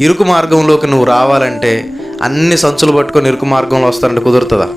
ఇరుకు మార్గంలోకి నువ్వు రావాలంటే అన్ని సంచులు పట్టుకొని ఇరుకు మార్గంలో వస్తానంటే కుదురుతుందా?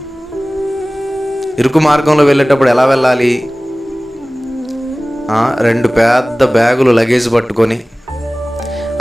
ఇరుకు మార్గంలో వెళ్ళేటప్పుడు ఎలా వెళ్ళాలి? రెండు పెద్ద బ్యాగులు లగేజ్ పట్టుకొని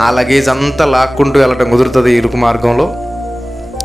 ఆ లగేజ్ అంతా లాక్కుంటూ వెళ్ళటం కుదురుతుంది ఇరుకు మార్గంలో?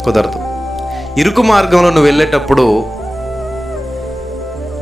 కుదరదు. ఇరుకు మార్గంలో నువ్వు వెళ్ళేటప్పుడు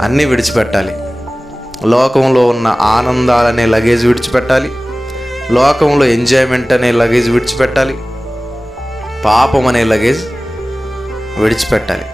అన్నీ విడిచిపెట్టాలి. లోకంలో ఉన్న ఆనందాలనే లగేజ్ విడిచిపెట్టాలి. లోకంలో ఎంజాయ్మెంట్ అనే లగేజ్ విడిచిపెట్టాలి. పాపం అనే లగేజ్ విడిచిపెట్టాలి.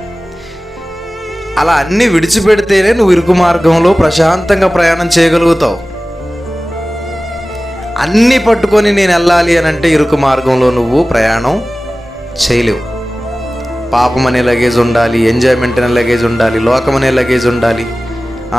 అలా అన్నీ విడిచిపెడితేనే నువ్వు ఇరుకు మార్గంలో ప్రశాంతంగా ప్రయాణం చేయగలుగుతావు. అన్నీ పట్టుకొని నేను వెళ్ళాలి అని అంటే ఇరుకు మార్గంలో నువ్వు ప్రయాణం చేయలేవు. పాపం అనే లగేజ్ ఉండాలి ఎంజాయ్మెంట్ అనే లగేజ్ ఉండాలి లోకం అనే లగేజ్ ఉండాలి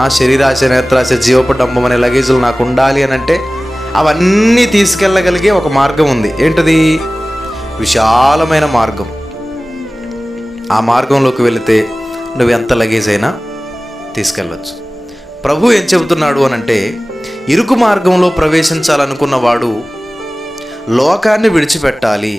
ఆ శరీరాశ నేత్రాశ జీవపడంబం అనే లగేజులు నాకు ఉండాలి అని అంటే అవన్నీ తీసుకెళ్ళగలిగే ఒక మార్గం ఉంది. ఏంటది? విశాలమైన మార్గం. ఆ మార్గంలోకి వెళితే నువ్వు ఎంత లగేజ్ అయినా తీసుకెళ్ళవచ్చు ప్రభు ఏం చెబుతున్నాడు అని అంటే ఇరుకు మార్గంలో ప్రవేశించాలనుకున్న వాడు లోకాన్ని విడిచిపెట్టాలి.